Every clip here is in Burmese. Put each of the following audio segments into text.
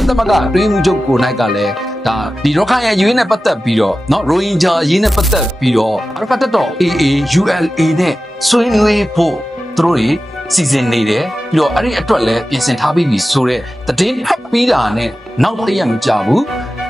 လက်သမကတွင်းမှုချုပ်ကိုနိုင်ကလည်းဒါဒီရခိုင်ရဲ့ယူရင်းနဲ့ပတ်သက်ပြီးတော့เนาะရိုဟင်ဂျာအရေးနဲ့ပတ်သက်ပြီးတော့အရဖတ်တက်တော့ AA ULA နဲ့ဆွေးနွေးဖို့သူတို့တွေစီစဉ်နေတယ်ပြီးတော့အဲ့ဒီအတွက်လည်းပြင်ဆင်ထားပြီးပြီဆိုတော့တည်င်းဖတ်ပြီးတာနဲ့နောက်တရက်မကြဘူး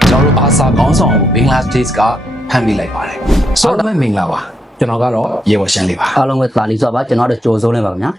ကျွန်တော်တို့အာစာကောင်းဆောင်ကိုဘင်္ဂလားဒေ့ရှ်ကဖမ်းပေးလိုက်ပါတယ်ဆိုတော့မင်္ဂလာပါကျွန်တော်ကတော့ရေဝရှန်လေးပါ အားလုံးပဲသာလီဆိုပါကျွန်တော်တို့ကြိုဆုံးလိုက်ပါခင်ဗျာ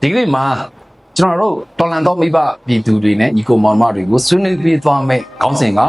ဒီကနေ့မှာ ကျွန်တော်တို့တော်လန်တော်မိဘပြည်သူတွေနဲ့ညီကိုမောင်မတွေကိုဆွေးနွေးပြသွားမယ်ခေါင်းစဉ်က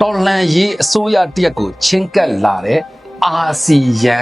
တော်လန်ရေးအစိုးရတရက်ကိုချင်းကပ်လာတဲ့အာဆီယံ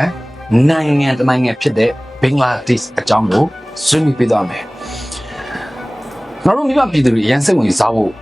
နိုင်ငံတစ်နိုင်ငံဖြစ်တဲ့ဘင်္ဂလားဒေ့ရှ်အကြောင်းကိုဆွေးနွေးပြသွားမယ်။ကျွန်တော်တို့မိဘပြည်သူတွေအရင်စိတ်ဝင်စားဖို့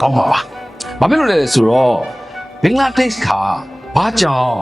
ကောင်းပါပါ။ဘာဖြစ်လို့လဲဆိုတော့ဘင်္ဂလားဒေ့ရှ်ကဘာကြောင့်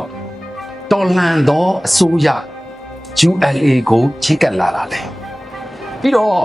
တော်လန်တော်အစိုးရ ULA ကိုချင်းကပ်လာတာလဲ။ ပြီးတော့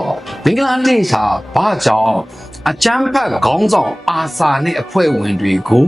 ဘင်္ဂလားဒေ့ရှ်ဟာဘာကြောင့်အကြမ်းဖက်ခေါင်းဆောင်အာဆာနဲ့အဖွဲ့ဝင်တွေကို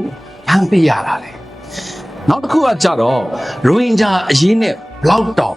ဖမ်းပေးရတာလဲနောက်တစ်ခုကကြတော့ရိုဟင်ဂျာအရေးနဲ့ဘလောက်တောင်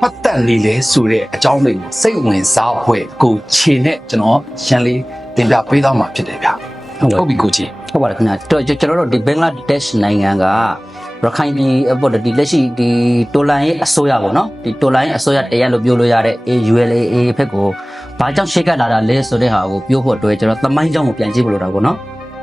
ပတ်သက်နေလဲဆိုတဲ့အကြောင်းတွေကိုစိတ်ဝင်စားဖွဲ့ကိုခြေနဲ့ကျွန်တော်ရှင်းလေးတင်ပြပေးသွားမှာဖြစ်တယ်ဗျဟုတ်ပြီကိုခြေဟုတ်ပါတယ်ခင်ဗျာတော့ကျွန်တော်တို့ဒီဘင်္ဂလားဒေ့ရှ်နိုင်ငံက ရခိုင်ပြည်ပေါ့ဒီလက်ရှိဒီတိုလန်ရဲ့အစိုးရပေါ့နော်ဒီတိုလန်ရဲ့အစိုးရတရားလို့ပြောလို့ရတဲ့ ULA ဖက်ကိုဘာကြောင့်ရှေ့ကလာတာလဲဆိုတဲ့ဟာကိုပြောဖို့အတွက်ကျွန်တော်သမိုင်းကြောင်းကိုပြန်ကြည့်ဖို့လိုတာပေါ့နော်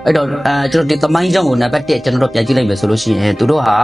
အဲ့တော့အဲကျွန်တော်ဒီသမိုင်းကြောင်းကိုနံပါတ်1ကျွန်တော်တို့ပြန်ကြည့်လိုက်မယ်ဆိုလို့ရှိရင်သူတို့ဟာ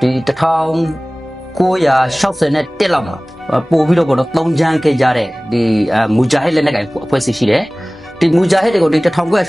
ဒီ1961လောက်မှာပို့ပြီးတော့ပေါ့နော်သုံးချမ်းခဲ့ကြတဲ့ဒီအဲမူဂျာဟစ်လက်နက်ကိုင်အဖွဲ့အစည်းရှိတယ် ဒီမူဂျာဟစ်တွေကိုဒီ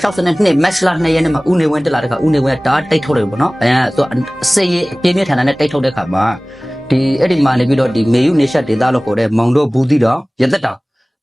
1962မတ်လ2ရက်နေ့မှာဦးနေဝင်းတက်လာတဲ့ခါဦးနေဝင်းကတားတိုက်ထုတ်တယ်ပေါ့နော်အဲဆိုအစေးအပြင်းပြင်းထန်ထန်နဲ့တိုက်ထုတ်တဲ့ခါမှာဒီအဲ့ဒီမှာနေပြီးတော့ဒီမေယုနေရှက်ဒေသလို့ခေါ်တဲ့မောင်တို့ဘူးတိတော်ရသက်တောင်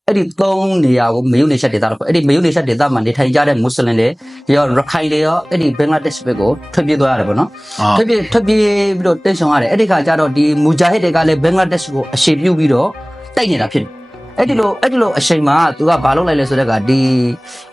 အဲ့ဒီသုံးနေရာကိုမေယုနေရှက်ဒေသလို့ခေါ်အဲ့ဒီမေယုနေရှက်ဒေသမှာနေထိုင်ကြတဲ့မွတ်စလင်တွေရောရခိုင်တွေရောအဲ့ဒီဘင်္ဂလားဒေ့ရှ်ဘက်ကိုထွက်ပြေးသွားရတယ်ပေါ့နော်ထွက်ပြေးထွက်ပြေးပြီးတော့တင်းဆောင်ရတယ်အဲ့ဒီခါကျတော့ဒီမူဂျာဟစ်တွေကလည်းဘင်္ဂလားဒေ့ရှ်ကိုအရှိပြုပြီးတော့တိုက်နေတာဖြစ်တယ် အဲ့ဒီလိုအဲ့ဒီလိုအချိန်မှာသူကဘာလုပ်လိုက်လဲဆိုတော့ကဒီ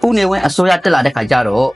ဥနေဝင်းအစိုးရတက်လာတဲ့ခါကျတော့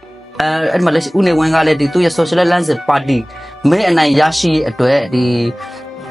အဲအဲ့ဒီမှာလက်ရှိဥနေဝင်းကလည်းဒီသူ့ရဲ့ social alliance party မဲအနိုင်ရရှိရဲ့အတွက်ဒီ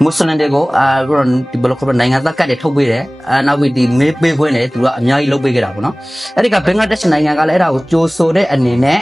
မွတ်စလင်တွေကိုအာဒီဘယ်လိုခေါ်နိုင်ငံသားကတ်တွေထုတ်ပေးတယ်အဲနောက်ပြီးဒီမေးပေးခွင့်လည်းသူကအများကြီးလုပ်ပေးခဲ့တာပေါ့နော်အဲ့ဒီကဘင်္ဂလားဒေ့ရှ်နိုင်ငံကလည်းအဲ့ဒါကိုကြိုးဆိုတဲ့အနေနဲ့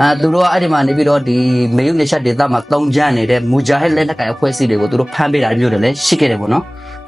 အာသူတို့ကအဲ့ဒီမှာနေပြီးတော့ဒီမေယုနေရှက်ဒေသမှာတုံးကြနေတဲ့မူဂျာဟစ်လက်နက်ကိုင်အဖွဲ့အစည်းတွေကိုသူတို့ဖမ်းပေးတာမျိုးတွေလည်းရှိခဲ့တယ်ပေါ့နော်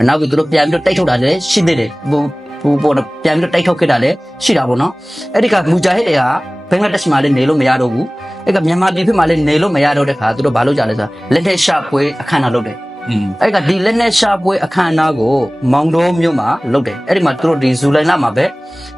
နောက်ပြီးသူတို့ပြန်ပြီးတော့တိုက်ထုတ်တာလည်းရှိသေးတယ်ဟိုဟိုပေါ်တော့ပြန်ပြီးတော့တိုက်ထုတ်ခဲ့တာလည်းရှိတာပေါ့နော်အဲ့ဒီကမူဂျာဟစ်တွေကဘင်္ဂလားဒေ့ရှ်မှာလည်းနေလို့မရတော့ဘူးအဲ့ကမြန်မာပြည်ဖြစ်မှာလည်းနေလို့မရတော့တဲ့ခါသူတို့ဘာလုပ်ကြလဲဆိုတော့လက်ထက်ရှာပွဲအခမ်းအနားလုပ်တယ်อืมအဲ့ကဒီလက်နဲ့ရှာပွဲအခမ်းအနားကိုမောင်တော်မြို့မှာလုပ်တယ်အဲ့ဒီမှာသူတို့ဒီဇူလိုင်လမှာပဲ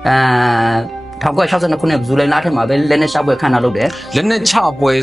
အဲ 1962ခုနှစ်ဇူလိုင်လထဲမှာပဲလက်နဲ့ရှာပွဲအခမ်းအနားလုပ်တယ်လက်နဲ့ချပွဲ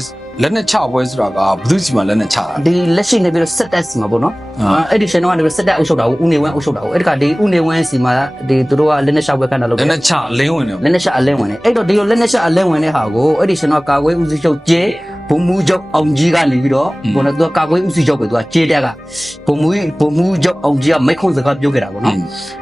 လက်နဲ့ချပွဲဆိုတာကဘယ်သူစီမှာလက်နဲ့ချတာလဲဒီလက်ရှိနေပြီးတော့စက်တက်စီမှာပေါ့နော်အာအဲ့ဒီရှင်တော့ကနေပြီးတော့စက်တက်အုပ်ချုပ်တာကိုဦးနေဝင်းအုပ်ချုပ်တာကိုအဲ့ဒီကဒီဦးနေဝင်းစီမှာဒီသူတို့ကလက်နဲ့ရှာပွဲအခမ်းအနားလုပ်တလက်ယ်နဲ့ချလင်းဝင်တယ်လက်နဲ့ရှာအလဲဝင်တယ်အဲ့တော့ဒီလိုလက်နဲ့ရှာအလဲဝင်တဲ့ဟာကိုအဲ့ဒီရှင်တော့ကာကွယ်ဦးစီးချုပ်ကျေ ဘုံမူချုပ်အောင်ကြီးကနေပြီးတော့ဘုံကသူကကာကွယ်ဥစည်းချုပ်ပဲသူကကြေးတက်ကဘုံမူဘုံမူချုပ်အောင်ကြီးကမိုက်ခုံစကားပြောခဲ့တာပေါ့နော်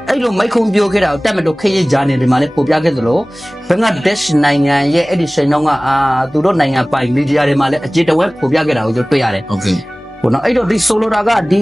အဲ့လိုမိုက်ခုံပြောခဲ့တာကိုတက်မတော်ခရဲ့ဂျာနယ်ဒီမှာလည်းပေါ်ပြခဲ့သလိုဘင်္ဂလားဒေ့ရှ်နိုင်ငံရဲ့အဲ့ဒီဆိုင်တော့ကအာသူတို့နိုင်ငံပိုင်မီဒီယာတွေမှာလည်းအကြေးတဝက်ပေါ်ပြခဲ့တာကိုကျွန်တော်တွေ့ရတယ်ဟုတ်ကဲ့ဘုံတော့အဲ့တော့ဒီဆိုလိုတာကဒီ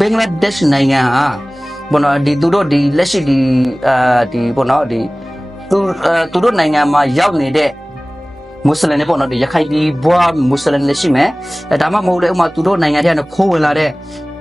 ဘင်္ဂလားဒေ့ရှ်နိုင်ငံဟာဘုံတော့ဒီသူတို့ဒီလက်ရှိဒီအာဒီဘုံတော့ဒီသူသူတို့နိုင်ငံမှာရောက်နေတဲ့ မွတ်စလင်တွေပေါ့နော်ဒီရခိုင်ပြည်ဘွားမွတ်စလင်တွေရှိမယ်အဲဒါမှမဟုတ်လေဥပမာသူတို့နိုင်ငံထဲကနေခိုးဝင်လာတဲ့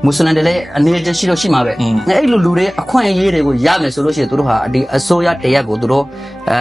မွတ်စလင်တွေလည်းအနေချင်းရှိလို့ရှိမှာပဲအဲအဲ့လိုလူတွေအခွင့်အရေးတွေကိုရမယ်ဆိုလို့ရှိရင်သူတို့ဟာဒီအစိုးရတရက်ကိုသူတို့အဲ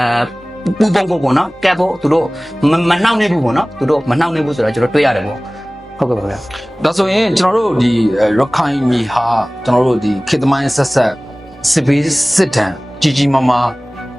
ပူပေါင်းဖို့ပေါ့နော်ကဲဖို့သူတို့မမနှောက်နေဘူးပေါ့နော်သူတို့မနှောက်နေဘူးဆိုတော့ကျွန်တော်တွေ့ရတယ်ပေါ့ဟုတ်ကဲ့ပါဗျာဒါဆိုရင်ကျွန်တော်တို့ဒီအဲရခိုင်မြေဟာကျွန်တော်တို့ဒီခေတ်သမိုင်းဆက်ဆက်စစ်ပေးစစ်တမ်းကြီးကြီးမားမား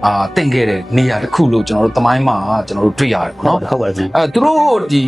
အာတင်ခဲ့တဲ့နေရာတစ်ခုလို့ကျွန်တော်တို့သမိုင်းမှာကျွန်တော်တို့တွေ့ရတယ်ပေါ့ဟုနော်တ်ဟုတ်ပါတယ်ဗျာအဲသူတို့ဒီ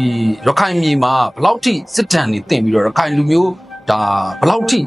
ရခိုင်မြေမှာဘယ်လောက်ထိစစ်တမ်းနေတင်ပြီးတော့ရခိုင်လူမျိုးဒါဘယ်လောက်ထိ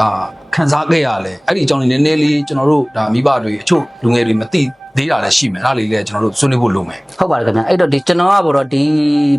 ဒါခံစားခဲ့ရလဲအဲ့ဒီအကြောင်းလေးနည်းနည်းလေးကျွန်တော်တို့ဒါမိဘတွေအချို့လူငယ်တွေမသိ သေးတာလည်းရှိမယ်အဲ့ဒါလေးလည်းကျွန်တော်တို့ဆွေးနွေးဖို့လိုမယ်ဟုတ်ပါတယ်ခင်ဗျာအဲ့တော့ဒီကျွန်တော်ကဘောတော့ဒီ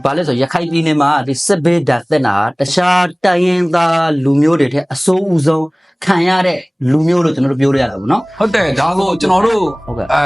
ဘာလဲဆိုရခိုင်ပြည်နယ်မှာဒီစစ်ဘေးဓာတ်သက်တာတခြားတိုင်းရင်းသားလူမျိုးတွေထက်အဆိုးအဆုံးခံရတဲ့လူမျိုးလို့ကျွန်တော်တို့ပြောလို့ရတာပေါ့နော်ဟုတ်တယ်ဒါဆိုကျွန်တော်တို့ဟုတ်ကဲ့အဲ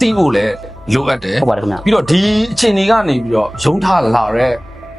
တီးဖို့လည်းလိုအပ်တယ်ဟုတ်ပါတယ်ခင်ဗျာပြီးတော့ဒီအခြေအနေကနေပြီးတော့ရုံးထလာတဲ့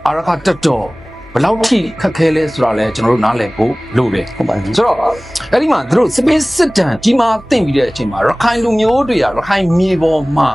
အာရခတက်တော် ဘယ်လောက်ထိခက်ခဲလဲဆိုတာလဲကျွန်တော်တို့နားလည်ဖို့လိုတယ်ဟုတ်ပါတယ်ခင်ဗျာဆိုတော့အဲ့ဒီမှာသူတို့စပင်းစစ်တန်ကြီးမားတင့်ပြီးတဲ့အချိန်မှာရခိုင်လူမျိုးတွေကရခိုင်မြေပေါ်မှာ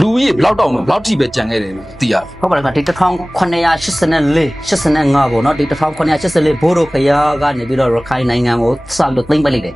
လူကြီးဘယ်လောက်တောင်ဘယ်လောက်ထိပဲကြံခဲ့တယ်လို့သိရတယ်ဟုတ်ပါတယ်ခင်ဗျဒီ1984 85ပေါ့နော်ဒီ1984ဘိုးတို့ခရကနေပြီးတော့ရခိုင်နိုင်ငံကိုစလို့သိမ့်ပလိုက်တယ်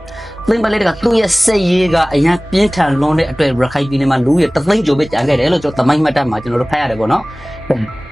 သိမ့်ပလိုက်တဲ့ကသူ့ရဲ့စက်ရေးကအရင်ပြင်းထန်လွန်တဲ့အတွက်ရခိုင်ပြည်နယ်မှာလူရဲ့တသိန်းကျော်ပဲကြံခဲ့တယ်လို့ကျွန်တော်တမိုင်းမှတ်တမ်းမှာကျွန်တော်တို့ဖတ်ရတယ်ပေါ့နော်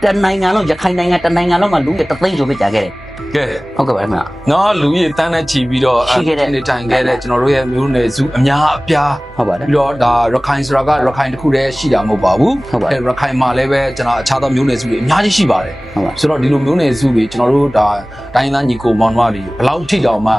တနိုင်ငံလုံးရခိုင်နိုင်ငံတနိုင်ငံလုံးမှာလူရဲ့တသိန်းကျော်ပဲကြံခဲ့တယ်ကဲဟုတ်ကဲ့ပါခင်ဗျနော်လူကြီးတန်းနဲ့ချီပြီးတော့ရှိခဲ့တဲ့နေထိုင်ခဲ့တဲ့ကျွန်တော်တို့ရဲ့မျိုးနယ်စုအများအပြားဟုတ်ပါတယ်ပြီးတော့ဒါရခိုင်ဆိုတာကရခိုင်တစ်ခုတည်းရှိတာမဟုတ်ပါဘူးဟုတ်ပါအဲရခိုင်မှာလည်းပဲကျွန်တော်အခြားသောမျိုးနယ်စုတွေအများကြီးရှိပါတယ်ဟုတ်ပါဆိုတော့ဒီလိုမျိုးနယ်စုတွေကျွန်တော်တို့ဒါတိုင်းရင်းသားညီကိုမောင်နှမတွေဘယ်လောက်ထိတောင်မှ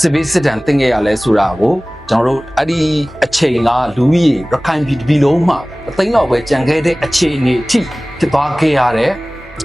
စစ်ဘေးစစ်တမ်းတင်ခဲ့ရလဲဆိုတာကိုကျွန်တော်တို့အဲ့ဒီအချိန်ကလူကြီးရခိုင်ပြည်တစ်ပြည်လုံးမှာအသိန်းတော့ပဲကြံခဲ့တဲ့အချိန်အထိ ဖြစ်သွားခဲ့ရတဲ့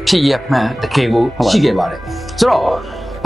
ဖြစ်ရမှန်တကယ်ကိုရှိခဲ့ပါတယ်ဆိုတော့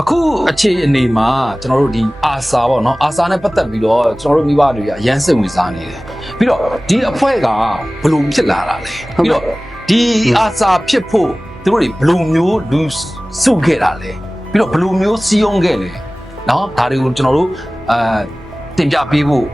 အခုအခြေအနေမှာကျွန်တော်တို့ဒီအာစာပေါ့နော်အာစာနဲ့ပတ်သက်ပြီးတော့ကျွန်တော်တို့မိဘတွေကအရန်စိတ်ဝင်စားနေတယ်ပြီးတော့ဒီအဖွဲ့ကဘလို့ဖြစ်လာတာလဲပြီးတော့ဒီအာစာဖြစ်ဖို့သူတို့တွေဘလို့မျိုးလူစုခဲ့တာလဲပြီးတော့ဘလို့မျိုးစီးအောင်ခဲ့လဲနော်ဒါတွေကိုကျွန်တော်တို့အာတင်ပြပေးဖို့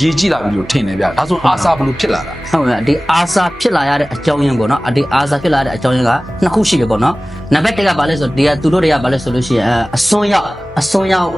ရေးကြည့်လာပြီလို့ထင်တယ်ဗျဒါဆိုအာစာဘလို့ဖြစ်လာတာဟုတ်ကဲ့ဒီအာစာဖြစ်လာရတဲ့အကြောင်းရင်းပေါ့နော်ဒီအာစာဖြစ်လာရတဲ့အကြောင်းရင်းကနှစ်ခုရှိတယ်ပေါ့နော်နံပါတ်1ကဘာလဲဆိုတော့ဒီကသူတို့တွေကဘာလဲဆိုလို့ရှိရင်အစွန်းရောက်အစွန်းရောက်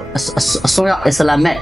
အစွန်းရောက်အစ္စလာမက်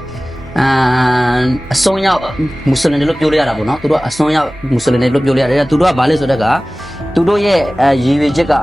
အစွန်းရောက်မွတ်စလင်တွေလို့ပြောလို့ရတာပေါ့နော်သူတို့ကအစွန်းရောက်မွတ်စလင်တွေလို့ပြောလို့ရတယ်သူတို့ကဘာလဲဆိုတော့ကသူတို့ရဲ့ရည်ရွယ်ချက်က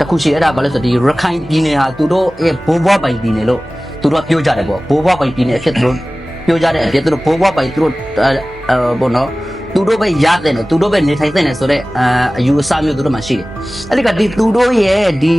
တခုရှိအဲ့ဒါဘာလဲဆိုတော့ဒီရခိုင်ပြည်နယ်ဟာသူတို့ရဲ့ဘိုးဘွားပိုင်ပြည်နယ်လို့သူတို့ကပြောကြတယ်ပေါ့ဘိုးဘွားပိုင်ပြည်နယ်အဖြစ်သူတို့ ပြောကြတဲ့အဖြစ်သူတို့ဘိုးဘွားပိုင်သူတို့အဲဘောနော်သူတို့ပဲရတဲ့တယ်သူတို့ပဲနေထိုင်တဲ့တယ်ဆိုတော့အာအယူအဆမျိုးသူတို့မှရှိတယ်အဲ့ဒီကဒီသူတို့ရဲ့ဒီ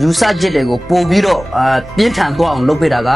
ယူဆချက်တွေကိုပို့ပြီးတော့အာပြင်းထန်သွားအောင်လုပ်ပေးတာက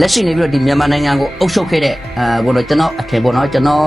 လက်ရှိနေပြီးတော့ဒီမြန်မာနိုင်ငံကိုအုပ်ချုပ်ခဲ့တဲ့အာဘောတော့ကျွန်တော်အထင်ပေါ့နော်ကျွန်တော်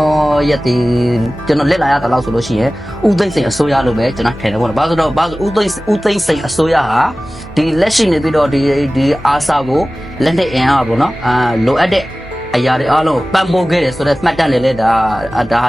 ရဲ့ဒီကျွန်တော်လက်လာရတာလို့ဆိုလို့ရှိရင်ဥသိမ့်စိန်အစိုးရလို့ပဲကျွန်တော်ထင်တယ်ပေါ့နော်ဘာလို့ဆိုတော့ဘာလို့ဥသိမ့်ဥသိမ့်စိန်အစိုးရဟာဒီလက်ရှိနေပြီးတော့ဒီဒီအာစာကိုလက်နဲ့အင်အားပေါ့နော်အာလိုအပ်တဲ့ အရာတွေအားလုံးပံ့ပိုးခဲ့တယ်ဆိုတော့မှတ်တမ်းလည်းလေဒါဒါ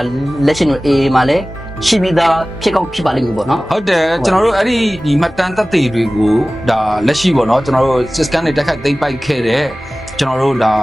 လက်ရှိနေအေးမှာလည်းရှိပြီးသားဖြစ်ကောင်းဖြစ်ပါလိမ့်မယ်ပေါ့နော် ဟုတ်တယ်ကျွန်တော်တို့အဲ့ဒီဒီမှတ်တမ်းသက်သေတွေကိုဒါလက်ရှိပေါ့နော်ကျွန်တော်တို့ system တွေတက်ခတ်သိမ့်ပိုက်ခဲ့တဲ့ကျွန်တော်တို့ဒါ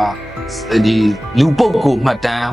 ဒီလူပုတ်ကိုမှတ်တမ်း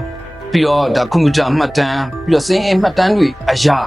ပြီးတော့ဒါကွန်ပျူတာမှတ်တမ်းပြီးတော့စင်းအင်းမှတ်တမ်းတွေအရာ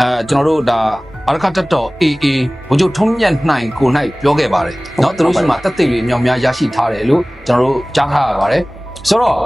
အဲကျွန်တော်တို့ဒါအရခတ်တော် AA ဘုံချုပ်ထုံးမြတ်နိုင်ကိုနိုင်ပြောခဲ့ပါတယ်เนาะသူတို့ရှိမှတက်သိတွေအမြောင်များရရှိထားတယ်လို့ကျွန်တော်တို့ကြားထားရပါတယ် ဆိုတော့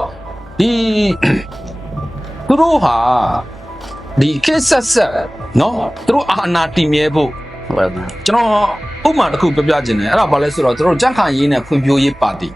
ဒီ သူတို့ဟာဒီခေတ်ဆက်ဆက်เนาะသူတို့အာနာတည်မြဲဖို့ ဟုတ်ပါဘူး ကျွန်တော်ဥပမာတစ်ခုပြပြခြင်းတယ်အဲ့ဒါဘာလဲဆိုတော့သူတို့ကြန့်ခိုင်ရေးနဲ့ဖွံ့ဖြိုးရေးပါတီ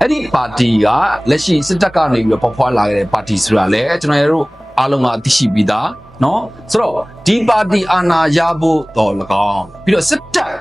အဲ့ဒီပါတီကလက်ရှိစစ်တပ်ကနေပြီးတော့ပေါ်ဖွာလာခဲ့တဲ့ပါတီဆိုတာလေကျွန်တော်တို့အားလုံးကအသိရှိပြီးသားเนาะဆိုတော့ဒီပါတီအာဏာရဖို့တော့၎င်းပြီးတော့စစ်တပ်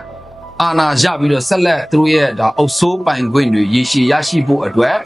အာဏာရပြီးတော့ဆက်လက်သူတို့ရဲ့ဒါအုပ်ဆိုးပိုင်ခွင့်တွေရေရှည်ရရှိဖို့အတွက်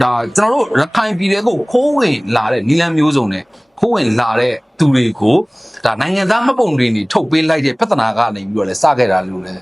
ဒါကျွန်တော်တို့ရခိုင်ပြည်တဲကိုခိုးဝင်လာတဲ့နီလန်မျိုးစုံနဲ့ခိုးဝင်လာတဲ့သူတွေကိုဒါနိုင်ငံသားမှတ်ပုံတွေနေထုတ်ပေးလိုက်တဲ့ပြဿနာကနေပြီးတော့လဲစခဲ့တာလို့လဲ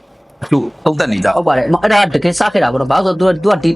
လို့သုံးသပ်နေကြဟုတ်ပါတယ်အဲ့ဒါတကယ်စခဲ့တာပေါ့နော်ဘာလို့ဆိုတော့ तू ကဒီ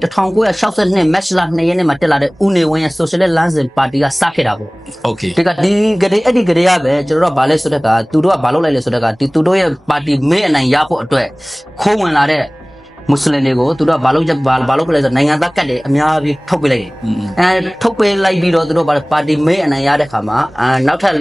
1962 match လာ2ရက်နဲ့မှာတက်လာတဲ့ဦးနေဝင်းရဲ့ Socialist Lansing Party ကစခဲ့တာပေါ့ Okay ဒီကဒီကလေးအဲ့ဒီကလေးကပဲကျွန်တော်တို့ကဘာလဲဆိုတဲ့က तू တို့ကဘာလုပ်လိုက်လဲဆိုတဲ့ကဒီ तू တို့ရဲ့ party မေ့အနိုင်ရဖို့အတွက်ခိုးဝင်လာတဲ့ မွတ်စလင်တွေကိုသူတို့ကဘာလုပ်ချက်ဘာဘာလုပ်ပြလဲဆိုတော့နိုင်ငံသားကတ်တွေအများကြီးထုတ်ပေးလိုက်တယ်อืมအဲထုတ်ပေးလိုက်ပြီးတော့သူတို့ဘာလဲပါတီမေးအနိုင်ရတဲ့ခါမှာအာနောက်ထပ်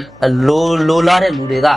လိုလိုလာတဲ့လူတွေက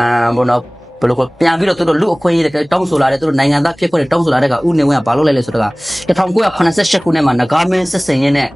အာဘောနော်ဘယ်လိုကပြန်ပြီးတော့သူတို့လူအခွင့်အရေးတွေတောင်းဆိုလာတယ်သူတို့နိုင်ငံသားဖြစ်ခွင့်တွေတောင်းဆိုလာတဲ့ကဥနေဝင်းကဘာလုပ်လိုက်လဲဆိုတော့က1988ခုနှစ်မှာငကားမင်းစစ်စင်ရင်နဲ့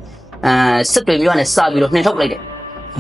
အဲစစ်တွေမျိုးနဲ့စပြီးတော့နှင်ထုတ်လိုက်တယ်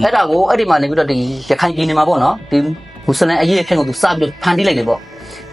အဲ့ဒါကိုအဲ့ဒီမှာနေပြီးတော့ဒီရခိုင်ပြည်နယ်မှာပေါ့နော်ဒီမွတ်စလင်အရေးအခင်းကိုသူစပြီးတော့ဖန်တီးလိုက်တယ်ပေါ့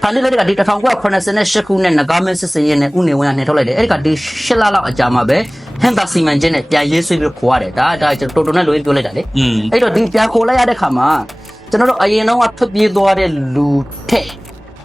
ဖန်တီးလိုက်တဲ့ကဒီ1988ခုနဲ့နဂါမင်းစစ်စင်ရဲ့နဲ့ဥနေဝင်းကနှင်ထုတ်လိုက်တယ်အဲ့ဒီကဒီရှစ်လလောက်အကြာမှာပဲဟန်တာစီမန်ချင်းနဲ့ပြန်ရေးဆွေးပြီးတော့ခေါ်ရတယ်ဒါဒါကျွန်တော်တော်တော်နဲ့လိုရင်းပြောလိုက်တာလေอืมအဲ့တော့ဒီပြန်ခေါ်လိုက်ရတဲ့ခါမှာကျွန်တော်တို့အရင်တော့ကထွက်ပြေးသွားတဲ့လူထက်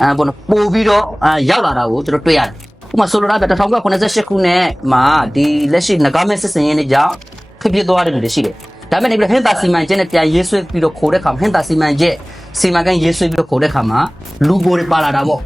အဲဘောနော်ပို့ပြီးတော့အာရောက်လာတာကိုကျွန်တော်တွေ့ရတယ်ဥပမာဆိုလိုတာက1988ခုနဲ့မှာဒီလက်ရှိနဂါမင်းစစ်စင်ရဲ့နဲ့ကြောင့်ထွက်ပြေးသွားတဲ့လူတွေရှိတယ်ဒါပေမဲ့ဒီဟင်တာစီမံချက်နဲ့ပြန်ရေးဆွဲပြီးတော့ခိုးတဲ့ခါမှာဟင်တာစီမံချက် စီမံကိန်းရေးဆွဲပြီးတော့ခိုးတဲ့ခါမှာလူပိုတွေပါလာတာပေါ့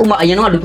ဥပမာအရင်တော့လူ3000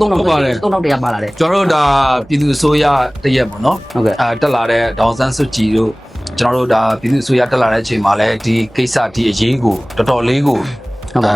3000တရားပါလာတယ်ကျွန်တော်တို့ဒါပြည်သူအစိုးရတရက်ပေါ့နော်ဟုတ်ကဲ့အဲတက်လာတဲ့ဒေါန်ဆန်းစုကြည်တို့ကျွန်တော်တို့ဒါပြည်သူအစိုးရတက်လာတဲ့အချိန်မှာလည်းဒီကိစ္စဒီအရေးကိုတော်တော်လေးကိုဟုတ်ပါ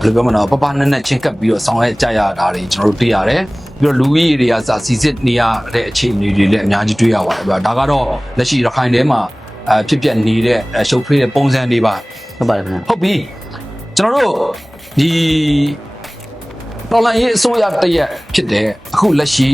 ဘူးအဲဘယ်လိုပြောမလဲပပနဲ့နဲ့ချင်းကပ်ပြီးတော့ဆောင်ရွက်ကြရတာတွေကျွန်တော်တို့တွေ့ရတယ်ပြီးတော့လူကြီးတွေကစာစီစစ်နေရတဲ့အခြေအနေတွေလည်းအများကြီးတွေ့ရပါတယ်ဗျာဒါကတော့လက်ရှိရခိုင်ထဲမှာအဖြစ်ပြက်နေတဲ့အဲရှုပ်ထွေးတဲ့ပုံစံတွေပါဟုတ်ပါတယ်ခင်ဗျာဟုတ်ပြီ ကျွန်တော်တို့ဒီတော်လန်ရေးအစိုးရတရက်ဖြစ်တဲ့အခုလက်ရှိ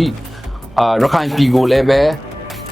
အာရခိုင်ပြည်ကိုလည်းပဲ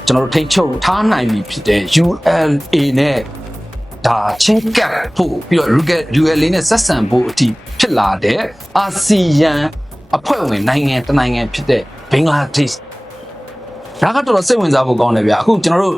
ကျွန်တော်တို့ထိန်းချုပ်ထားနိုင်ပြီဖြစ်တဲ့ ULA နဲ့ဒါချင်းကပ်ဖို့ပြီးတော့ ULA နဲ့ဆက်ဆံဖို့အထိဖြစ်လာတဲ့အာဆီယံအဖွဲ့ဝင်နိုင်ငံတစ်နိုင်ငံဖြစ်တဲ့ဘင်္ဂလားဒေ့ရှ်ဒါကတော်တော်စိတ်ဝင်စားဖို့ကောင်းတယ်ဗျအခုကျွန်တော်တို့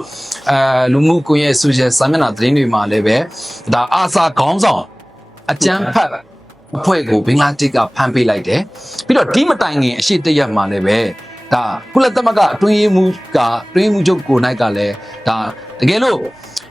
အဲလူမှုကွန်ရက် social စာမျက်နှာသတင်းတွေမှာလည်းပဲဒါအာစာခေါင်းဆောင် အကျန်းဖတ်အဖွဲ့ကိုဘင်္ဂလားဒေ့ရှ်ကဖမ်းပေးလိုက်တယ်ပြီးတော့ဒီမတိုင်ခင်အရှိတရက်မှာလည်းပဲဒါကုလသမဂ္ဂအတွင်းရေးမှူးကအတွင်းရေးမှူးချုပ်ကိုနိုင်ကလည်းဒါတကယ်လို့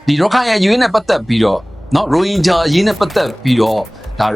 ဒီရခိုင်ရဲ့ယူရင်းနဲ့ပတ်သက်ပြီးတော့เนาะရိုဟင်ဂျာအရေးနဲ့ပတ်သက်ပြီးတော့ဒါ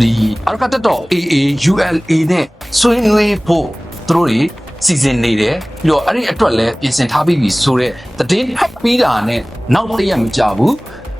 ဒီအရကတတော် AA ULA နဲ့ဆွေးနွေးဖို့သူတို့တွေစီစဉ်နေတယ်ပြီးတော့အဲ့ဒီအတွက်လည်းပြင်ဆင်ထားပြီးပြီဆိုတော့တည်င်းဖတ်ပြီးတာနဲ့နောက်တရက်မကြဘူး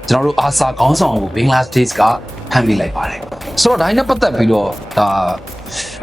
ကျွန်တော်တို့အာစာခေါင်းဆောင်ကိုဘင်္ဂလားဒေ့ရှ်ကဖမ်းပေးလိုက်ပါတယ်ဆိုတော့ဒါနဲ့ပတ်သက်ပြီးတော့ဒါ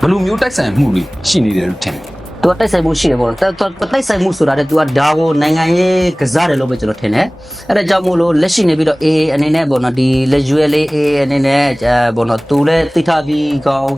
ဘယ်လိုမျိုးတိုက်ဆိုင်မှုတွေရှိနေတယ်လို့ထင်တယ်သူကတိုက်ဆိုင်မှုရှိတယ်ပေါ့နော်တိုက်တိုက်ဆိုင်မှုဆိုတာတဲ့သူကဒါကိုနိုင်ငံရေးကစားတယ်လို့ပဲကျွန်တော်ထင်တယ်အဲ့ဒါကြောင့်မို့လို့လက်ရှိနေပြီးတော့ AA အနေနဲ့ပေါ့နော်ဒီလက်ရွယ်လေး AA အနေနဲ့အဲပေါ့နော်သူလည်းသိထားပြီးကောင်း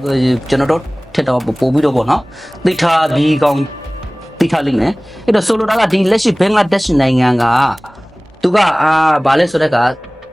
ကျွန်တော်တို့ထက်တော့ပို့ပြီးတော့ပေါ့နော်သိထားပြီးကောင်းသိထားလိမ့်မယ်အဲ့တော့ဆိုလိုတာကဒီလက်ရှိဘင်္ဂလားဒေ့ရှ်နိုင်ငံက သူကအာဗာလဲဆိုတဲ့က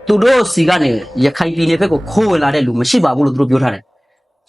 သူတို့စီကနေရခိုင်ပြည်နယ်ဘက်ကိုခိုးဝင်လာတဲ့လူမရှိပါဘူးလို့သူတို့ပြောထားတယ်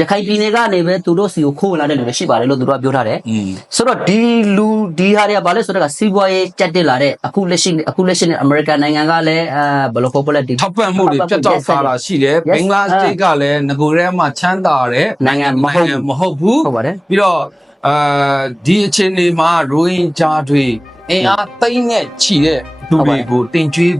ရခိုင်ပြည်နယ်ကနေပဲသူတို့စီကိုခိုးဝင်လာတဲ့လူတွေရှိပါတယ်လို့သူတို့ကပြောထားတယ်อืมဆိုတော့ဒီလူဒီဟာတွေကဘာလဲဆိုတော့ကစီးပွားရေးကြက်တက်လာတဲ့အခုလက်ရှိအခုလက်ရှိနဲ့အမေရိကန်နိုင်ငံကလည်းအဲဘယ်လိုခေါ်ပလဲဒီထောက်ပံ့မှုတွေပြတ်တောက်သွားတာရှိတယ် Yes, ဘင်္ဂလားဒေ့ရှ်ကလည်းငကိုရဲမှာချမ်းသာတဲ့နိုင်ငံမဟုတ်ဘူးမဟုတ်ဘူးဟုတ်ပါတယ်ပြီးတော့အာဒီအချိန်လေးမှာရိုဟင်ဂျာတွေအင်အားသိမ့်နဲ့ချီတဲ့ လူတွေကိုတင်ကျွေး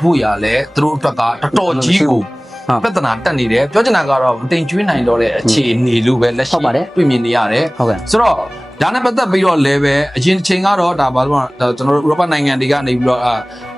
ဖို့ရလဲသူတို့အတွက်ကတော်တော်ကြီးကိုဟုတ်ပြဿနာတက်နေတယ်ပြောချင်တာကတော့မတင်ကျွေးနိုင်တော့တဲ့အခြေအနေလို့ပဲလက်ဟုရှိတ်ပါတယ်တွေ့မြင်နေရတယ်ဟုတ်ကဲ့ဆိုတော့ဒါနဲ့ပတ်သက်ပြီးတော့လည်းပဲအရင်ချိန်ကတော့ဒါဘာလို့လဲကျွန်တော်တို့ဥရောပနိုင်ငံတွေကနေပြီးတော့အာ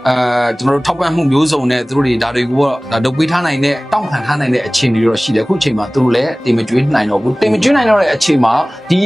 အာကျွန်တော်တို့ထောက်ပံ့မှုမျိုးစုံနဲ့သူတို့တွေဒါတွေကိုတော့ဒါဒုတ်ပေးထားနိုင်တဲ့တောင်းခံထားနိုင်တဲ့အခြေအနေတွေတော့ရှိတယ်အခုချိန်မှာသူတို့လည်းတင်မကျွေးနိုင်တော့ဘူးတင်မကျွေးနိုင်တော့တဲ့အချိန်မှာဒီ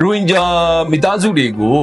ရိုဟင်ဂျာမိသားစုတွေကို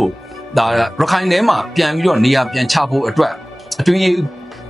ဒါရခိုင်ထဲမှာပြန်ပြီးတော့နေရာပြန်ချဖို့အတွက်အတွင်းရေး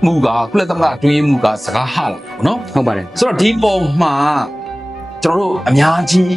မှုကကုလသမဂ္ဂအတွင်းရေးမှုကစကားဟလာပေါ့နော်ဟုတ်ပါတယ်ဆိုတော့ဒီပုံမှာကျွန်တော်တို့အများကြီး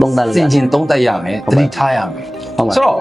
ပုံသားလို့စင်ကျင်သုံးသပ်ရမယ်ဟုတ်သပါတိထားရမယ်ဟုတ်ပါဆိုတော့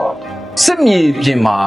စစ်မြေပြင်မှာ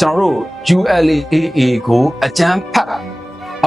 ကျွန်တော်တို့ ULAA ကိုအကြမ်းဖက်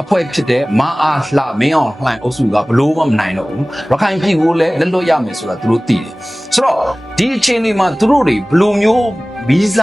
အဖွဲ့ဖြစ်တဲ့မအားလှမင်းအောင်လှိုင်အုပ်စုကဘလို့မှမနိုင်တော့ဘူးရခိုင်ပြည်ကိုလည်းလက်လွတ်ရမယ်ဆိုတာသူတို့သိတယ်ဆိုတော့ဒီအချိန်လေးမှာသူတို့တွေဘလို့မျိုး ဗီဇ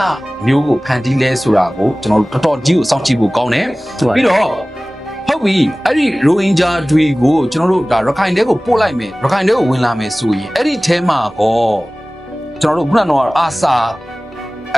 မျိုးကိုဖန်တီးလဲဆိုတာကိုကျွန်တော်တို့တော်တော်ကြီးကိုစောင့်ကြည့်ဖို့ကောင်းတယ်ဟုတ်ပါပြီးတော့ဟုတ်ပြီအဲ့ဒီရိုဟင်ဂျာတွေကိုကျွန်တော်တို့ဒါရခိုင်တဲကိုပို့လိုက်မယ်ရခိုင်တဲကိုဝင်လာမယ်ဆိုရင်အဲ့ဒီထဲမှာကောကျွန်တော်တို့ခုနကတော့အာစာ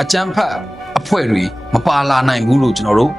အကျန်းဖတ်အဖွဲ့တွေမပါလာနိုင်ဘူးလို့ကျွန်တော်တို့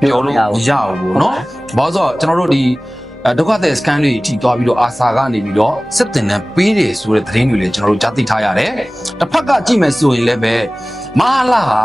ပြောလို့မရဘူးပေါ့နော်ဘာလို့ဆိုတော့ကျွန်တော်တို့ဒီအဲဒုက္ခသည်စကန်တွေအထိသွားပြီးတော့အာစာကနေပြီးတော့စစ်တင်တန်းပေးတယ်ဆိုတဲ့သတင်းတွေလည်းကျွန်တော်တို့ကြားသိထားရတယ်တစ်ဖက်ကကြည့်မယ်ဆိုရင်လည်းပဲ မဟာလာဟာ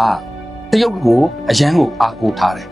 တရုတ်ကိုအရန်ကိုအားကိုးထားတယ်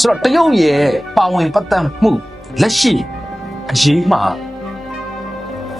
ဆိုတော့တရုတ်ရဲ့ပါဝင်ပတ်သက်မှုလက်ရှိအရေးမှာ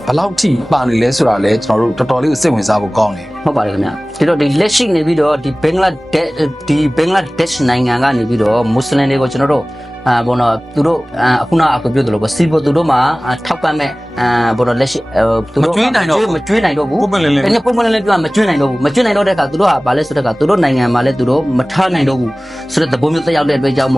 ဘယ်လောက်ထိပါနေလဲဆိုတာလဲကျွန်တော်တို့တော်တော်လေးကိုစိတ်ဝင်စားဖို့ကောင်းတယ်ဟုတ်ပါတယ်ခင်ဗျဒီတော့ဒီလက်ရှိနေပြီးတော့ဒီဘင်္ဂလားဒေ့ဒီဘင်္ဂလားဒေ့ရှ်နိုင်ငံကနေပြီးတော့မွတ်စလင်တွေကိုကျွန်တော်တို့ အာဘောနော်သူတို့အာအခုနအခုပြောသလိုပေါ့စီဘောသူတို့မှာအာထောက်ပံ့မဲ့အာဘောနော်လက်ရှိအဲသူတို့မကျွေးနိုင်တော့ဘူးပုံမှန်လင်းလင်း။အဲ့ပုံမှန်လည်းပြောမကျွေးနိုင်တော့ဘူးမကျွေးနိုင်တော့တဲ့အခါသူတို့ကဘာလဲဆိုတဲ့အခါသူတို့နိုင်ငံမှာလည်းသူတို့မထားနိုင်တော့ဘူးဆိုတဲ့သဘောမျိုးတက်ရောက်တဲ့အတွက်ကြောင့်မ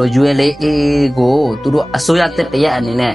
လို့ ULA ကိုသူတို့အစိုးရတက်တရက်အနေနဲ့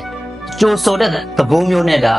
ကြိုးဆိုတဲ့သဘောမျိုးနဲ့ဒါ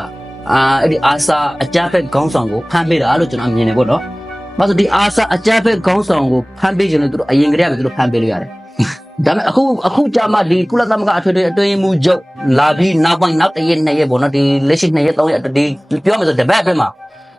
အာအဲ့ဒီအာစာအကြမ်းဖက်ခေါင်းဆောင်ကိုဖမ်းပေးတာလို့ကျွန်တော်မြင်နေပေါ့နော်။ဘာလို့ဒီအာစာအကြမ်းဖက်ခေါင်းဆောင်ကိုဖမ်းပေးခြင်းလို့သူတို့အရင်ကတည်းကသူတို့ဖမ်းပေးလို့ရတယ်။ ဒါပေမဲ့အခုအခုကြာမှဒီကုလသမဂ္ဂအထွေထွေအတွင်းရေးမှုချုပ်လာပြီးနောက်ပိုင်းနောက်တစ်ရက်နှစ်ရက်ပေါ့နော်ဒီလက်ရှိနှစ်ရက်သုံးရက်ဒီပြောမယ်ဆိုတပတ်အတွင်းမှာ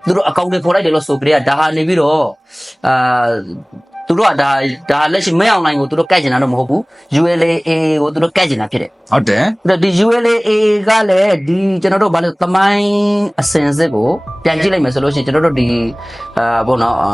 သူတို့အကောင့်တွေပေါ်လိုက်တယ်လို့ဆိုကြတဲ့ဒါဟာနေပြီးတော့အာသူတို့ကဒါဒါလက်ရှိမရောက်နိုင်ကိုသူတို့ကတ်ကျင်တာတော့မဟုတ်ဘူး ULA ကိုသူတို့ကတ်ကျင်တာဖြစ်တယ်ဟုတ်တယ်အဲ့တော့ဒီ ULA ကလည်းဒီကျွန်တော်တို့ဘာလို့သမိုင်းအစင်စစ်ကိုပြန်ကြည့်လိုက်မယ်ဆိုလို့ရှိရင်ကျွန်တော်တို့ဒီအာဘောနော်အာ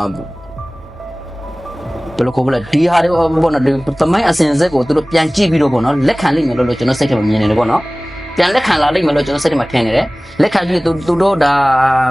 ဘယ်လိုခေါ်မလဲဒီဟာတွေဘောနော်ဒီသမိုင်းအစင်စစ်ကိုသူတို့ပြန်ကြည့်ပြီးတော့ဘောနော်လက်ခံလိမ့်မယ်လို့လို့ကျွန်တော်စိတ်ထဲမှာမြင်နေတယ်ဘောနော်ပြန်လက်ခံလာလိမ့်မယ်လို့ကျွန်တော်စိတ်ထဲမှာထင်နေတယ်လက်ခံပြီးသူသူတို့ဒါ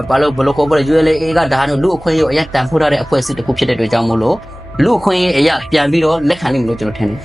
ဘာလို့ဘယ်လိုခေါ်ပေါ်လဲ ULA ကဒါကတော့လူအခွင့်အရေးကိုအရင်တန်ဖိုးထားတဲ့အဖွဲ့အစည်းတစ်ခုဖြစ်တဲ့အတွက်ကြောင့်မို့လို့လူအခွင့်အရေးအရာပြန်ပြီးတော့လက်ခံလိမ့်မယ်လို့ကျွန်တော်ထင်တယ်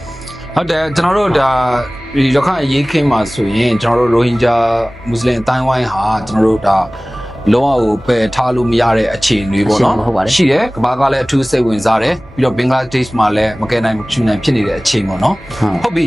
ဟုတ်တယ်ကျွန်တော်တို့ဒါဒီရခိုင်အရေးခင်းမှာဆိုရင်ကျွန်တော်တို့ရိုဟင်ဂျာမွတ်စလင်အတိုင်းဝိုင်းဟာကျွန်တော်တို့ဒါ လုံးဝကိုပယ်ထားလို့မရတဲ့အခြေအနေပေါ့နော်ရှိတယ်ကမ္ဘာကလည်းအထူးစိတ်ဝင်စားတယ်ပြီးတော့ဘင်္ဂလားဒေ့ရှ်မှာလည်းမကယ်နိုင်ချူနိုင်ဖြစ်နေတဲ့အချိန်ပေါ့နော်ဟုတ်ဟုတ်ပြီ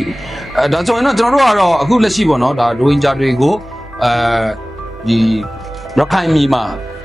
အဲဒါဆိုရင်တော့ကျွန်တော်တို့ကတော့အခုလက်ရှိပေါ့နော်ဒါရိုဟင်ဂျာတွေကိုအဲဒီရခိုင်ပြည်မှာ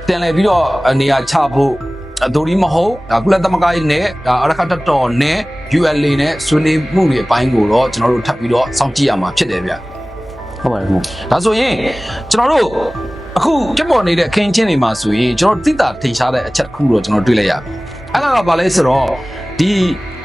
တင်လည်ပြီးတော့နေရာချဖို့အဒိုရီမဟုတ်ဒါကုလသမဂ္ဂရဲ့နဲ့ဒါအရခတ်တော်တော်နဲ့ ULA နဲ့ဆွေးနွေးမှုတွေအပိုင်းကိုတော့ကျွန်တော်တို့ထပ်ပြီးတော့စောင့်ကြည့်ရမှာဖြစ်တယ်ဗျဟုတ်ပါတယ်ခင်ဗျဒါဆိုရင်ကျွန်တော်တို့ အခုပြပေါ်နေတဲ့အခင်းချင်းတွေမှာဆိုရင်ကျွန်တော်သိတာထင်ရှားတဲ့အချက်တစ်ခုတော့ကျွန်တော်တွေ့လိုက်ရပြီအဲ့ဒါကဘာလဲဆိုတော့ဒီ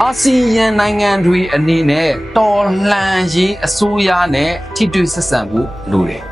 အာဆီယံနိုင်ငံတွေအနေနဲ့တော်လှန်ရေးအစိုးရနဲ့ထိတွေ့ဆက်ဆံဖို့လိုတယ်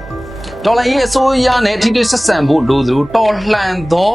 တော်လှန်ရေးအစိုးရနဲ့ထိတွေ့ဆက်ဆံဖို့လိုသလိုတော်လှန်သော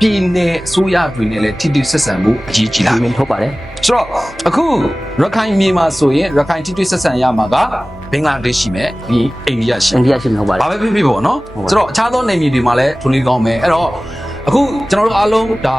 ပြည်နယ်အစိုးရတွေနဲ့လည်းထိတွေ့ဆက်ဆံဖို့အရေးကြီးလာပြီဟုတ်ပါတယ် ဆိုတော့အခုရခိုင်မြေမှာဆိုရင်ရခိုင်ထိတွေ့ဆက်ဆံရမှာကဘင်္ဂလားဒေ့ရှ်ရှိမယ်ဒီအိန္ဒိယရှိအိမယ်န္ဒိယရှိမှဟုတ်ပါတယ်ဘာပဲဖြစ်ဖြစ်ပေါ့နော်ဟုတ်ပါဆိုတော့အခြားသောနေမြေတွေမှာလည်းထုံးလေးကောင်းမယ်အဲ့တော့အခုကျွန်တော်တို့အားလုံးဒါ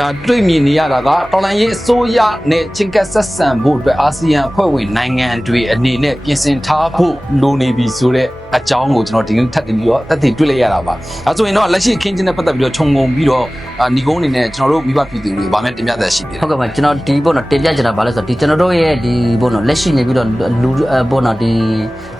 ဒါတွေ့မြင်နေရတာကတော်လန်ရေးအစိုးရနဲ့ချင်းကပ်ဆက်ဆံဖို့အတွက်အာဆီယံအဖွဲ့ဝင်နိုင်ငံတွေအနေနဲ့ပြင်ဆင်ထားဖို့လိုနေပြီဆိုတဲ့အကြောင်းကိုကျွန်တော်ဒီနေ့ထပ်ပြီးတော့တက်တည်တွေ့လိုက်ရတာပါအဲဆိုရင်တော့လက်ရှိအခင်းချင်းနဲ့ပတ်သက်ပြီးတော့ခြုံငုံပြီးတော့အာညီကုန်းအနေနဲ့ကျွန်တော်တို့မိဘပြည်သူတွေဗာမဲ့တင်ပြသက်ရှိသေးတယ်ဟုတ်ကဲ့ပါကျွန်တော်ဒီပေါ့နော်တင်ပြချင်တာဗာလဲဆိုတော့ဒီကျွန်တော်တို့ရဲ့ဒီပေါ့နော်လက်ရှိနေပြီးတော့လူအဲပေါ့နော်ဒီ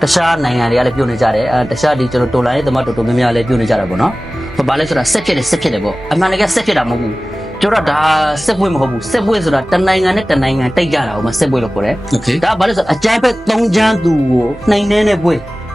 တခြားနိုင်ငံတွေကလည်းပြုတ်နေကြတယ်အဲတခြားဒီကျွန်တော်တော်လိုင်းရဲ့တမတ်တော်တော်များများလည်းပြုတ်နေကြတာပေါ့နော်ဟိုဗာလဲဆိုတာဆက်ဖြစ်တယ်ဆက်ဖြစ်တယ်ပေါ့အမှန်တကယ်ဆက်ဖြစ်တာမဟုတ်ဘူး ကျွန်တော်ဒါဆက်ပွဲမဟုတ်ဘူးဆက်ပွဲဆိုတာတနိုင်ငံနဲ့တနိုင်ငံတိတ်ကြတာဟိုမှာဆက်ပွဲလို့ခေါ်တယ် โอเค ဒါဗာလဲဆိုတော့အကြမ်းဖက်သုံးချမ်းသူကိုနှိမ်နှင်းတဲ့ပွဲ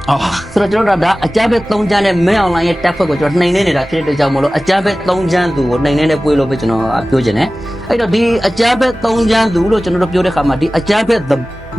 အော် ဆိုတော့ကျွန်တော်တို့ဒါအကြမ်းဖက်သုံးချမ်းတဲ့မဲအွန်လိုင်းရဲ့တက်ဖွဲ့ကိုကျွန်တော်နှိမ်နှင်းနေတာဖြစ်တဲ့အတွက်ကြောင့်မလို့အကြမ်းဖက်သုံးချမ်းသူကိုနှိမ်နှင်းတဲ့ပွဲလို့ပဲကျွန်တော်ပြောချင်တယ်အဲ့တော့ဒီအကြမ်းဖက်သုံးချမ်းသူလို့ကျွန်တော်တို့ပြောတဲ့ခါမှာဒီအကြမ်းဖက်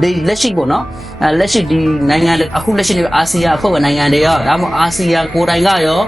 ဒီလက်ရှိပေါ့နော်အဲလက်ရှိဒီနိုင်ငံတွေအခုလက်ရှိနေအာဆီယံအဖွဲ့ဝင်နိုင်ငံတွေရောဒါမှမဟုတ်အာဆီယံကိုယ်တိုင်ကရော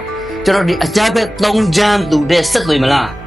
ကျွန်တော်ဒီအကြမ်းဖက်သုံးချမ်းသူတဲ့ဆက်သွေးမလား อืม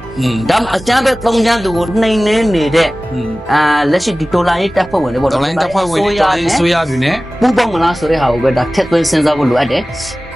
ဒါမှအကြမ်းဖက်သုံးချမ်းသူကိုနှိမ်နှင်းနေတဲ့อืมအာလက်ရှိဒီဒေါ်လာရေးတက်ဖွဲ့ဝင်တွေပေါ့တော်လိုင်းတပ်ဖွဲ့ဝင်တွေတော်လိုင်းအစိုးရတွေနဲ့ပူပေါင်းမလားဆိုတဲ့ဟာကိုပဲဒါထက်သွင်းစဉ်းစားဖို့လိုအပ်တယ်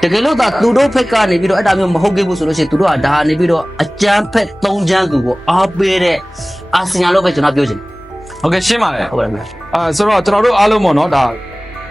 တကယ်လို့ဒါသူတို့ဖက်ကနေပြီးတော့အဲ့ဒါမျိုးမဟုတ်ခဲ့ဘူးဆိုလို့ရှိရင်သူတို့ကဒါနေပြီးတော့အကြမ်းဖက်သုံးချမ်းသူကိုအားပေးတဲ့အာဆီယံလို့ပဲကျွန်တော်ပြောချင်ဟုတ်ကဲ့ရှင်းပါတယ်တယ်ဟုတ်ပါတယ်ခင်ဗျအာဆိုတော့ကျွန်တော်တို့အားလုံးပေါ့နော်ဒါ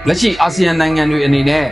လက်ရှိအာဆီယံနိုင်ငံတွေအနေနဲ့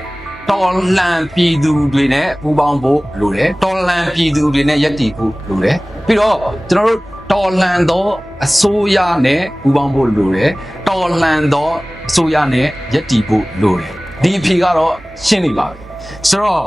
တော်လှန်ပြည်သူတွေနဲ့ပူးပေါင်းဖို့လိုတယ်တော်လှန်ပြည်သူတွေနဲ့ယက်တည်ဖို့လိုတယ် ပြီးတော့ကျွန်တော်တို့တော်လှန်သောအစိုးရနဲ့ပူးပေါင်းဖို့လိုတယ်တော်လှန်သောအစိုးရနဲ့ယက်တည်ဖို့လိုတယ်ဒီအဖြေကတော့ရှင်းနေပါပြီဆိုတော့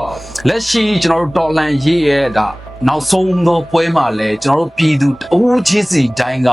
လက်ရှိကျွန်တော်တို့တော်လှန်ရေးရဲ့ဒါနောက်ဆုံးသောပွဲမှာလဲကျွန်တော်တို့ပြည်သူတအူးချင်းစီတိုင်းက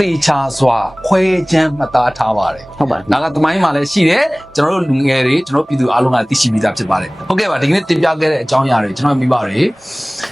တေချာစွာခွဲချမ်းမှတ်သားထားပါတယ်ဟုတ်ပါတယ်ဒါကသမိုင်းမှာလည်းရှိတယ်ကျွန်တော်တို့လူငယ်တွေကျွန်တော်တို့ပြည်သူအားလုံးကသိရှိပြီးသားဖြစ်ပါတယ်ဟုတ်ကဲ့ပါဒီကနေ့တင်ပြခဲ့တဲ့အကြောင်းအရာတွေကျွန်တော်မိဘတွေ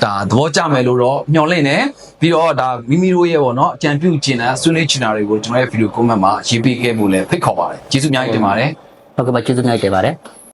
ဒါသဘောကျမယ်လို့တော့မျှော်လင့်နေပြီးတော့ဒါမိမိတို့ရဲ့ပေါ့နော်အကြံပြုချင်တာဆွေးနွေးချင်တာတွေကိုကျွန်တော်ရဲ့ဗီဒီယိုကွန်မန့်မှာရေးပေးခဲ့ဖို့လည်းဖိတ်ခေါ်ပါတယ်ကျေးဇူးအများကြီးတင်ပါတယ်ဟုတ်ကဲ့ပါကျေးဇူးများတင်ပါတယ်